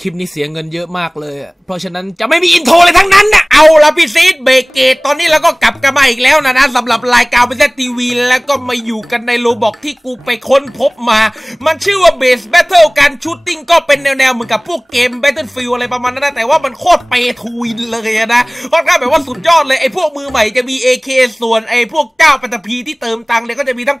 คลิปนี้เสียเงินเยอะมากเลยอะเพราะฉะนั้นจะไม่มีอินโทรเลยทั้งนั้นนะเอาละพี่ซีดเบรกเกตตอนนี้เราก็กลับกันมาอีกแล้วนะนะสำหรับรายการเป็นทีวี แล้วก็มาอยู่กันในโลบอกที่กูไปค้นพบมา มันชื่อว่าเบสแบทเทิลการชูตติ้งก็เป็นแนวๆ เหมือนกับพวกเกม Battlefield อะไรประมาณนั้นนะแต่ว่ามันโคตรเปทวินเลยอะนะค่อนข้างแบบว่าสุดยอดเลยไอ้พวกมือใหม่จะมี AK ส่วนไอ้พวกเจ้าปัตตภีที่เติมตังค์เนี่ยก็จะมีทั้ง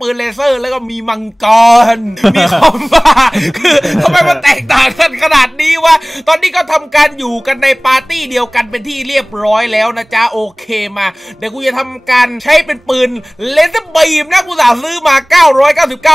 ปืนเลเซอร์ แล้วก็มีมังกรมีคอมบ้าคือทำไมมันแตกต่างกันขนาดนี้วะ ตอนนี้ก็ทำการอยู่กันในปาร์ตี้เดียวกันเป็นที่เรียบร้อยแล้วนะจ๊ะโอเคมา เดี๋ยวกูจะทำการใช้เป็นปืนเลเซอร์บีมนะกูสั่งซื้อมา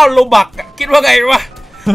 999โลบักอะคิดว่าไงวะ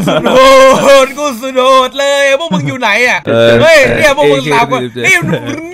สุดโหดกูสุดโหดเลยพวกมึงอยู่ไหนอะเออเฮ้ยเนี่ยพวกมึง AK สามคน47นี่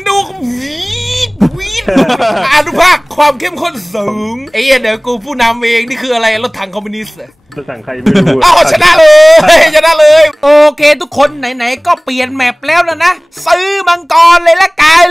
ดูวีดวีดอนุภาคความเข้มข้นสูงไอ้เหี้ยเดี๋ยวกูผู้นำเองนี่คืออะไรรถถังคอมมิวนิสต์เหรอ จะสั่งใครไม่รู้อ้าวชนะเลยชนะเลย โอเคทุกคนไหนๆก็เปลี่ยน map แล้วนะนะ ซื้อมังกรเลยละกัน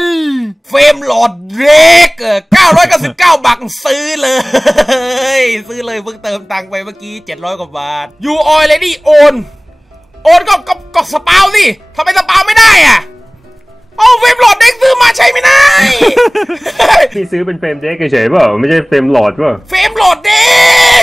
Flamelord Drake เออ999 บาทซื้อเลย ซื้อเลยเพิ่งเติมตังค์ไปเมื่อกี้ 700 กว่าบาท You already own โอนก็ก็ก็ spawn สิทำไม spawn ไม่ได้อะโอ้ Flamelord Drake ซื้อมาใช้ไม่ได้ พี่ซื้อเป็นเฟรมเด็กเฉยๆเปล่าไม่ใช่เฟรมหลอดเปล่าเฟรมโหลดเด็ก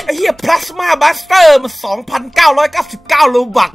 ไอ้เหี้ยพลาสมาบัสเตอร์มัน2,999โลบัก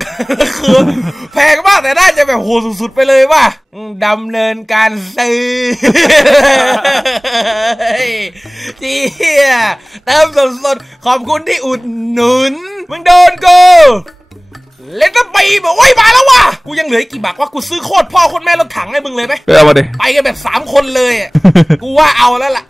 คือแพงมากแต่น่าจะแบบโหสุดๆไปเลยว่ะอืมดำเนินการซื้อเจียเติมสดๆ ขอบคุณที่อุดหนุน มึงโดนกูเล่นก็ไปบอกโอ้ยมาแล้วว่ะ กูยังเหลืออีกกี่บักวะกูซื้อโคตรพ่อโคตรแม่รถถังให้มึงเลยไหมไปเอามาดิ ไปกันแบบสามคนเลยอะกูว่าเอาแล้วล่ะ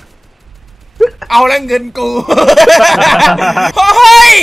เอาแล้วเงินกูเฮ้ย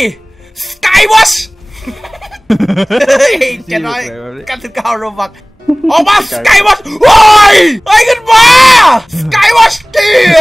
สกายวอชเฮ้ยเจ็ดร้อยเก้าสิบเก้าโรบักออกมาสกายวอชเฮ้ยเฮ้ยขึ้นมาสกายวอชเกีย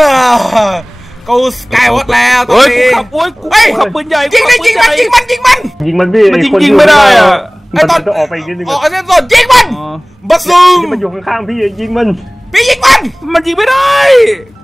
กูสกายวอชแล้วตอนโอ้ยกูนี้ขับโอ้ยกูเฮ้ยขับปืนใหญ่ยิงเลยยิงมันยิงมันยิงมันยิงมันพี่มันยิงคนยิงไม่ได้อะมันมันต้องออกไปอีกนิดนึงออกอันนี้สดยิงมันอ๋อบัสซูมที่มันอยู่ข้างๆพี่ยิงมัน พี่ยิงมัน มันยิงไม่ได้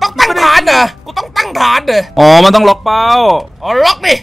ต้องตั้งฐานเหรอกูต้องตั้งฐานเหรออ๋อ มันต้องล็อกเป้า อ๋อ ล็อกดิ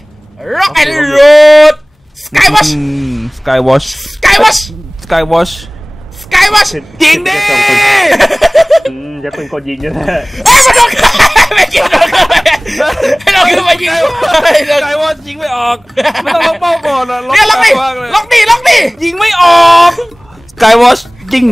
ล็อกไอ้โรดสกายวอชสกายวอชสกายวอชสกายวอชสกายวอชยิงดิอืมจะเป็นคนยิงเนี่ยแหละเฮ้ยมันโดนไม่ยิงโดนให้เราขึ้นมายิงสกายวอชยิงไม่ออกมันต้องล็อกเป้าก่อนอะเนี่ยล็อกดิเป้ามากเลยล็อกดิล็อกดิยิงไม่ออกสกายวอช ยิง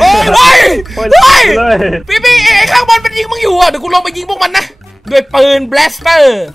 เฮ้ยเฮ้ยโอ้ยเฮ้ยเลยพี่พี่ไอ้ข้างบนมันยิงมึงอยู่อะเดี๋ยวกูลงไปยิงพวกมันนะด้วยปืนแบลสเตอร์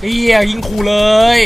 เฮียยิงขู่เลย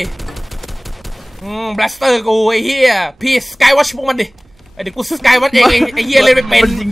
อืมแบลสเตอร์กูไอ้เฮียพี่สกายวอชพวกมันดิ ไอ้เดี๋ยวกูสกายวอชเองเองไอ้เฮียเล่นไม่เป็นมันยิง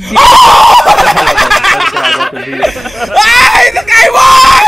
โอ้ไอ้สกายวอช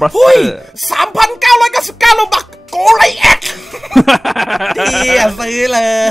บรัสเตหุ้อยร์สามพันเก้าร้อยเก้าสิบเก้า Robux Goliath เหี้ยซื้อเลย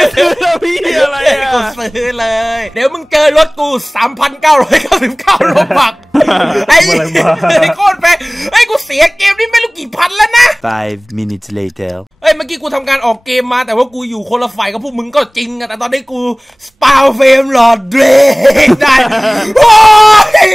จะซื้อแล้วพี่อะไรอะกูซื้อเลย เดี๋ยวมึงเจอรถกูสามพันเก้าร้อยเก้าสิบเก้า Robux ไอ้อะไรวะไอ้โคตรแพงไอ้กูเสียเกมนี้ไม่รู้กี่พันแล้วนะ Five minutes later. เอ้ยเมื่อกี้กูทำการออกเกมมาแต่ว่ากูอยู่คนละฝ่ายกับพวกมึงก็จริงอะแต่ตอนนี้กู spawn Flamelord Drakeกได้โอ้ย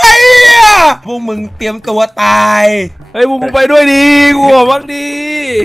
ไอ้เหี้ยพวกมึงเตรียมตัวตายเฮ้ยมึงไปด้วยดิกูบอกว่าดี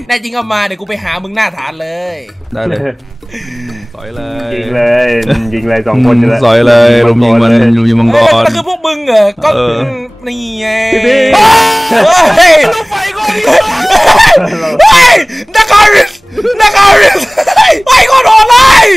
แน่จริงเอามาเดี๋ยวกูไปหามึงหน้าฐานเลยได้เลยสอยเลยยิงเลยยิงเลยสองคนอืมสอยเลยลุมยิงมันลุมยิงมังกเอ้ยรแล้วคือพวกมึงเหรอก็เอออืมนี่ไงพี่พี่เฮ้ยไฟก่อนเฮ้ยนักการิส นักการิสเฮ้ยไอ้ก็โดนเลย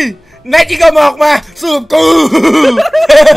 แน่จริงก็มาออกมาสูบกู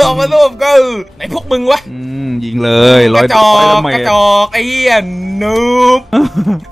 ออกมาสูบกูไหนพวกมึงวะอืมยิงเลยร้อยกระจอกร้อยละเมกตระรจอกไอ้เหี้ยนูบ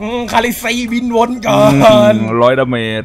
อืมคาริซีบินวนก่อนร้อยดาเมจ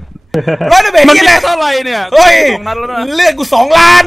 ร้อยดาเมจมันนี่มีแหละเท่าไหร่เนี่ยเฮ้ยสองนัดแล้วนะเลือดกูสองล้าน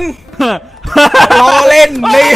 รอเล่นนี่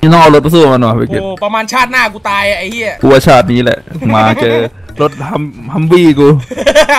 นี่ต้องเอารถไปสู้มันหน่อยไปเก็บโอ้ประมาณชาติหน้ากูตายอะไอ้เหี้ยกูว่าชาตินี้แหละ มาเจอรถฮัมฮัมบี้กู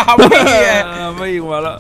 ฮัมวี่อะฮัมบี้กูมาแล้ว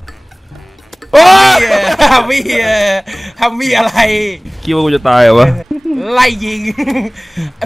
ฮัมวี่อะฮัมวี่อะไรคิดว่ากูจะตายเหรอวะไล่ยิง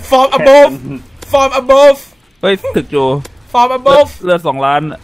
from above from above เฮ้ยถึกโจ from เลือด above เลือดสองล้านอะ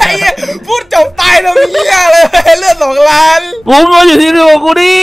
ไอ้เหี้ยพูดจบตายแล้วเหี้ยเลยเลือดสองล้านกูมาอยู่ที่เดียวกับกูดิ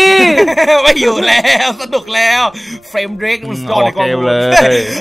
ไม่อยู่แล้วสนุกแล้วเฟรมเดรกมันสกอร์ในกองออกเกมเลย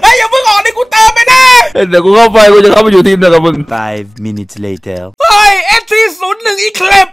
เฮ้ยอย่าเพิ่งออกในกูเติมไปนะเดี๋ยวกูเข้าไปกูจะเข้าไปอยู่ทีมเดียวกับมึง Five minutes later. เฮ้ยเอทีศูนย์หนึ่งอีเคลป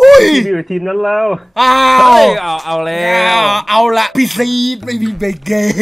อุ้ยพี่อยู่ทีมนั้นแล้วอ้าเฮ้วยเอาเอาแล้เอาวเอาละพี่ซีดไม่มีเบเกต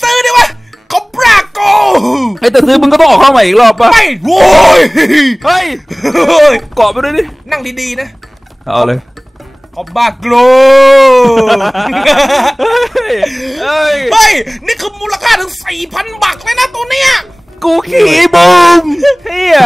ซื้อได้วะ คอมปราโกไอ้แต่ซื้อมึงก็ต้องออกเข้าใหม่อีกรอบป่ะไม่โว้ยเฮ้ยเฮ้ยเกาะไปด้วยดินั่งดีๆนะ เอาเลยคอมบาโกลเฮ้ยเฮ้ยเฮ้ยนี่คือมูลค่าถึง4,000บาทเลยนะตัวเนี้ย กูขี่บูมเหี้ย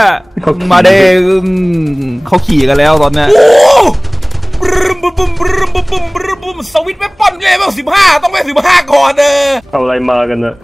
มาเด้งเขาขี่กันแล้วตอนเนี้ยโอ้บรึมบึมบึมบรึมบึมบึมบรึมบึม switch weapon level 15ต้องไป15ก่อนเออเอาอะไรมากันนะ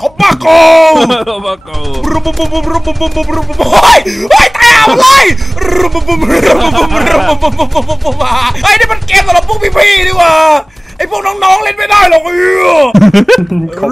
คอมบาโกมาโกบรึมบึมบึมบึมบรึมบึมบึมบึมบรึมบึมเฮ้ยเฮ้ยตายเอาเลยบรึมบึมบึมบรึมบึมบึมบรึมบึมบึมบึมบึมบึมบึมเฮ้ยนี่มันเกมสำหรับพวกพี่ๆดีกว่า ไอพวกน้องๆเล่นไม่ได้หรอกเออ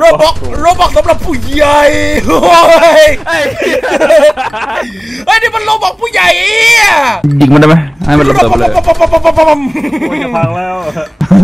รบกรบกสำหรับผู้ใหญ่เฮ้ยไอ้นี่มันรบกผู้ใหญ่ยิงมันได้ไหมให้มันระเบิดเลยจะพังแล้ว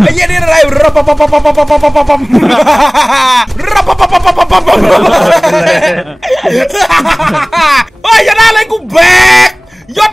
ไอ้เหี้ยนี่อะไรระบบบบบบบระบบบเฮ้ยชนะเรยกูแบกยศ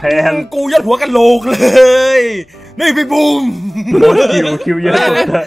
กูยศหัวกันโลกเลย นี่พี่บูมโดนคิวคิวเยอะสุดอะ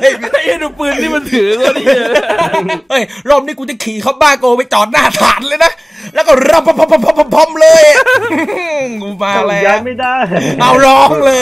เฮ้ยไอ้ดูปืนที่มันถือก็ดิเฮ้ยรอบนี้กูจะขี่เข้าบ้านโกไปจอดหน้าฐานเลยนะ แล้วก็รับปั๊บปั๊บปั๊บปั๊บปั๊บเลยกูมาแล้ย้ายวไม่ได้ เอาร้องเล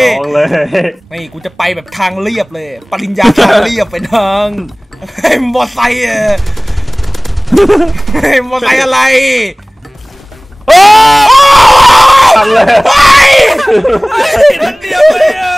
ยร้องเลยนี่กูจะไปแบบทางเรียบเลย ปริญญาทางเรียบไปทางไอ้มอไซค์อะไอ้มอไซค์อะไรโอ้ พังเลยไปนิดเดียวเลยอะ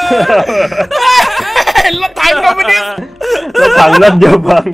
รถถังเราไม่ได้แล้วพังนั่นเดียวพัง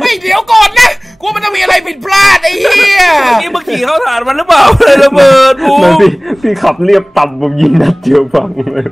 ไม่เดี๋ยวก่อนนะ กูว่ามันจะมีอะไรผิดพลาดไอ้เหี้ยนี่มึงขี่เข้าฐานมันหรือเปล่าเลยระเบิดบูมันมพี่พี่ขับเรียบต่ำผมยิงนัดเดียวพังเลย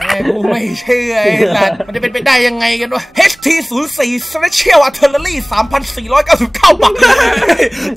แม่กูไม่เชื่อไอ้สัตว์มันจะเป็นไปได้ยังไงกันวะ HT 0 4 Special Artillery 3,499 บาท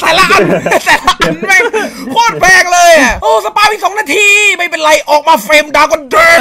แต่ละอันแต่ละอันแม่งโคตรแพงเลยอะโอ้สปาอีกสองนาที ไม่เป็นไร ออกมาเฟรมดาวกันเดิน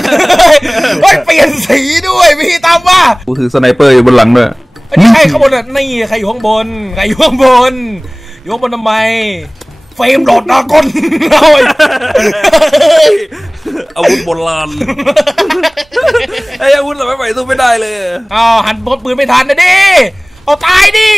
เฮ้ยเปลี่ยนสีด้วยพี่ตามว่ากูถือสไนเปอร์อยู่บนหลังด้วยไอ้นี่ใครข้างบนอะนี่ใครอยู่ข้างบนใครอยู่ข้างบนอยู่ข้างบนทำไมเฟรมโดดดากอนเอาไอ้อาวุธโบราณไอ้อาวุธเราไม่ไหวสู้ไม่ได้เลยอ้าวหันบนปืนไม่ทันนะดิเอาตายดิ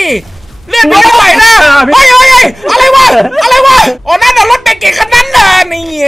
เลือดน้อยเท่าไหร่นะเฮ้ยเฮ้ยเฮ้ยอะไรวะอะไรวะอ๋อนั่นน่ะรถแบกเกตคันนั้นน่ะนี่ไง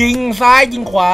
ยิงซ้ายยิงขวา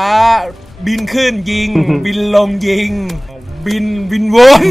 บินขึ้นยิง บินลงยิง บินบินวน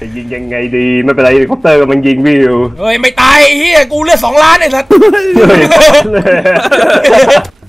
จะยิงยังไงดีไม่เป็นไรเฮลิคอปเตอร์กำลังยิงวิวเฮ้ยไม่ตายไอ้เหี้ยกูเลือดสองล้านไอ้สัส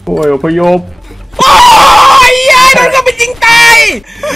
โอ้ยอพยพโอ้ยเฮ้ยนั่นก็เป็นยิงตาย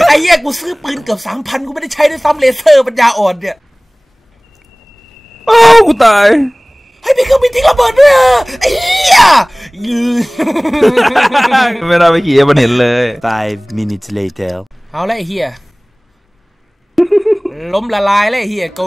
ไอ้เหี้ยกูซื้อปืนเกือบสามพันกูไม่ได้ใช้ด้วยซ้ำเลเซอร์ปัญญาอ่อนเนี่ยอ้าวกูตายเฮ้ยมีเครื่องบินทิ้งระเบิดด้วยเหรอไอ้เหี้ยยืนไม่ได้ไปขี่ให้มันเห็นเลย Five minutes later. เอาละไอ้เหี้ยล้มละลายแล้วไอ้เหี้ยกู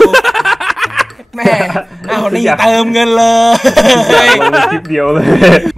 แม่เอานี่เติมเงินเลยลงในคลิปเดียวเลย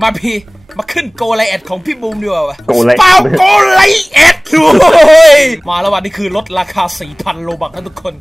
มาพี่มาขึ้น Goliath ของพี่บูมดีกว่าวะโกไลเปล่า Goliath ด้วยมาแล้ววันนี้คือลดราคา 4,000 Robux นะทุกคน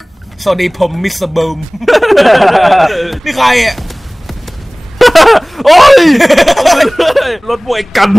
สวัสดีผมมิสเตอร์บูมนี่ใครอะ โอ้ยรถบวยกัน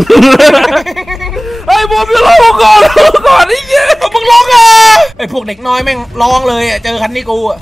ไอ้บอมจะรอก่อนรอก่อนไอ้เหี้ยเอามึงร้องอะไอพวกเด็กน้อยแม่งร้องเลยอะเจอคันนี้กูอะ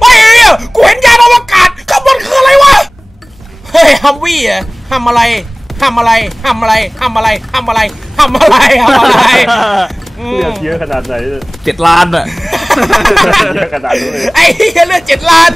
เฮ้ยเหี้ยกูเห็นยานอวกาศข้างบนคืออะไรวะเฮ้ยฮัมวี่อะทำอะไรทำอะไรทำอะไรทำอะไรทำอะไรทำอะไรทำอะไรอืมเลือดเยอะขนาดไหนเนี่ยเจ็ดล้านอะ เยอะขนาดนี้เลยไอ้เหี้ยเลือดเจ็ดล้าน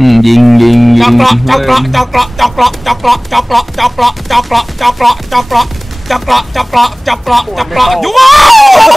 อืมยิงยิงยิจองกเกาะจอกเกาะจอกเกาะจอกเกาะจอกเกาะจอกเกาะจอกเกาะจอกเกาะจอกเกาะจอกเกาะจอกเกาะจอกเกาะจอกเกาะจอกเกาะอยู่ว้าว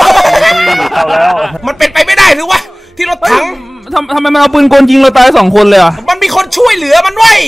เข้าแล้วมันเป็นไปไม่ได้หรือวะที่รถถังทำทำไมมันเอาปืนกลยิงเราตายสองคนเลยอะมันมีคนช่วยเหลือมันไว้ย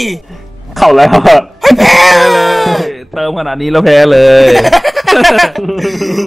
เข้าแล้วให้แพ้เติมขนาดนี้แล้วแพ้เลย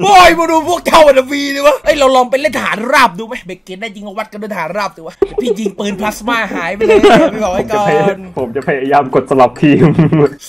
โอ้ยมาดูพวกเจ้าวันวีดิวะเอ้ยเราลองไปเล่นฐานราบดูไหมเบเกนได้ยิงเอาวัดกันด้วยฐานราบดูวะเดี๋ยวพี่ยิงปืนพลาสมาหายไปเลยไม่บอกผไว้มจะก่อพยายนผมจะพยายามกดสลับทีม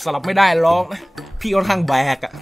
สลับไม่ได้ร้องนะพี่ค่อนข้างแบกอะ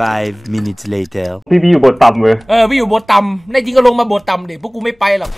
Five minutes later. พี่พี่อยู่บนต่ำเลยเออพี่อยู่โบสถ์ต่ำแน่จริงก็ลงมาโบสถ์ต่ำดิพวกกูไม่ไปหรอก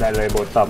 ได้เลยบนต่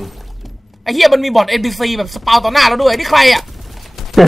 ไอ้เฮียมันมีบอร์ด NPC แบบสปาวต่อหน้าเราด้วยนี่ใครอะ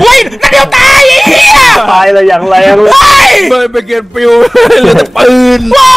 เฮ้ยนั่นเดียวตายไอ้เฮียำตายเลยอย่างแรงเลยเฮ้ยเบยไปเกตปิวเหลือแต่ปืนว้า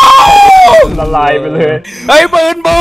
วละลายไปเลยไอ้ปืนบู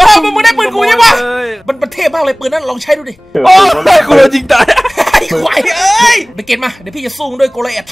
เออมึงมึงได้ปืนกูใช่ปะเอ้ยมันมันเท่มากเลยปืนนั้นลองใช้ดูดิโอ้ยกูโดนยิงตายไอ้ควายเอ้ยไปเกณฑ์มาเดี๋ยวพี่จะสู้มึงด้วยโกลเอต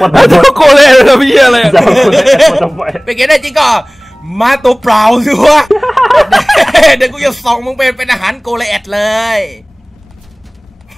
วัดไอ้ตะตัวโกเล่เลยพี่อะไรอะจะวัดตะไฟไปเกณฑ์ได้จริงก็มาตัวเปล่าสิวะเดี๋ยวกูจะส่งมึงเป็นเป็นอาหารโกลเอตเลย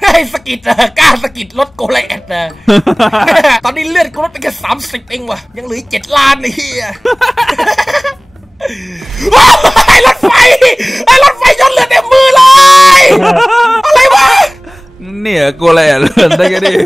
ไอ้สกิดเออกล้าสกิดรถโกลเอตเออตอนนี้เลือดกูลดไปแค่สามสิบเองว่ะยังเหลือเจ็ดล้านไอ้เหี้ยว้าวไอ้รถไฟไอ้รถไฟยนต์เลือดเต็มมือเลยอะไรวะเนี่ยโกเล่เลื่อนได้แค่นี้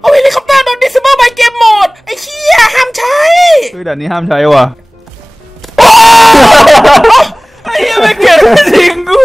เอาเฮลิคอปเตอร์โดนดิสเบอร์ไบเกมโหมดไอ้เชี่ยห้ามใช้เฮ้ยด่านนี้ห้ามใช้ว่ะไอ้เหี้ยังไม่เก็ตจริงกู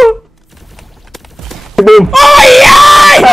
พี่บูมโอ้ยไอ้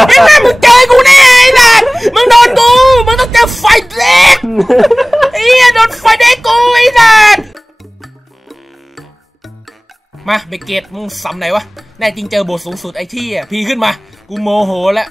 ไอ้แม่มึงเจอกูแน่ไอ้นัทมึงโดนกู มึงต้องเจอไฟเด็กไอ้เหี้ยโดนไฟเด็กกูไอ้นัทมาเบเกตมึงสำไหนวะ แน่จริงเจอบทสูงสุดไอ้ที่อะพี่ขึ้นมา กูโมโหแล้ว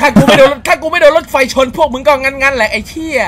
ถ้ากูไม่โดนถ้ากูไม่โดนรถไฟชนพวกมึงก็งั้นๆแหละไอ้เที่ย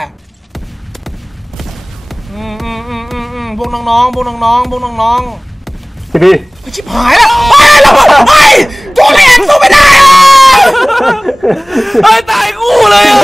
อืมอืมอืมอืมอืมพวกน้องๆ พวกน้องๆ พวกน้องพี่พี่ๆไอ้ชิบหายแล้วไปแล้วไปโจเล่นสู้ไม่ได้อะ ไอ้ตายกูเลยอะ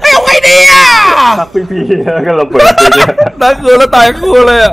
ไอ้เอาไงดีอะทักพี่พี่แล้วก็ระเบิดไปเลยตายกูแล้วตายกูเลยอะ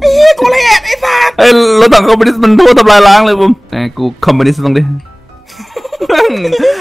ไอ้เหี้ยโจเล่นไอ้สัสไอ้รถถังคอมมิวนิสต์มันโทษทำลายล้างเลยผมไอ้กูคอมมิวนิสต์ต้องดิ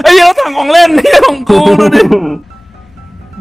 ไอ้เหี้ยรถถังของเล่นเนี่ยของกูดูดิ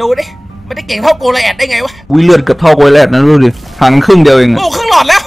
ดูดิไม่ได้เก่งเท่าโกลแอดได้ไงวะวิเลือดเกับเท่าโกยแลดนะดูดิหังครึ่งเดียวเองอะโอ้ครึ่งหลอดแล้ว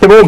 พี่บูม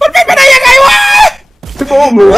มันเป็นไปได้ยังไงวะพี่บูมเหลือ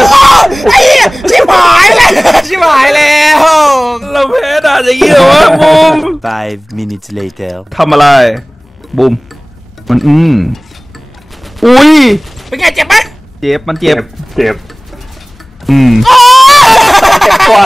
ไอ้เหี้ยชิบหายแล้วชิบหายแล้วเราแพ้ด่านอย่างนี้เหรอวะบูม Five minutes later. ทำอะไรบูมมันอืมอุ้ยเป็นไงเจ็บไหมเจ็บมันเจ็เจ็บบเจ็บอืมกว่า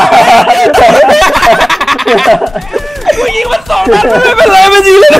กูยิงมันสองนัดไม่เป็นไรมันยิงเลย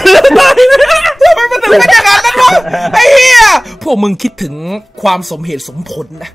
พวกมึงคิดถึงความสมเหตุสมผลนะ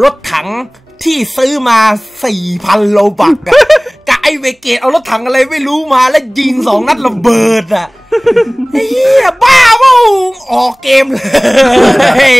รถถังที่ซื้อมา4,000 Robux อะกับไอเวเกตเอารถถังอะไรไม่รู้มาแล้วยิงสองนัดระเบิดอะเหี้ยบ้าเปล่าออกเกมเลย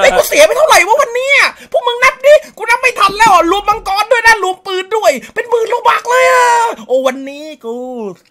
ไอ้กูเสียไปเท่าไหร่วะวันนี้พวกมึงนับดิ กูนับไม่ทันแล้วอะรวมมังกรด้วยนะรวม ด้วย เป็นหมื่น Robux เลยอะโอ้วันนี้กู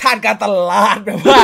ทาสการตลาดแบบว่า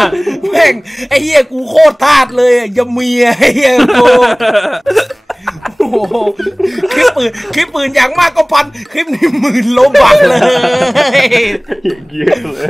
แม่งไอ้เหี้ยกูโคตรทาสเลยอะอย่าเมียไอ้เหี้ยกู โอ้โหคลิปปืนคลิปปืนอย่างมากก็พันคลิปนี้หมื่น Robux เลย เยอะเลย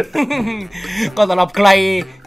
ก็สำหรับใคร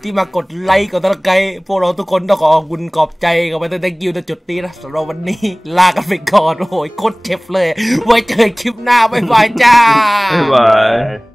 ที่มากดไลค์กดติดตามพวกเราทุกคนต้องขอขอบคุณขอบใจกับไปตั้งแต่กิวจุดนี้นะสำหรับวันนี้ลากันไปก่อนโอ้โหโคตรเจ็บเลย ไว้เจอคลิปหน้าบ๊ายบายจ้า บ๊ายบาย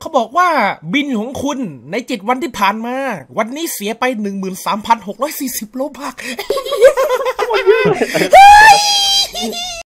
เขาบอกว่าบินของคุณในเจ็ดวันที่ผ่านมา วันนี้เสียไปหนึ่งหมื่นสามพันหกร้อยสี่สิบโลบัก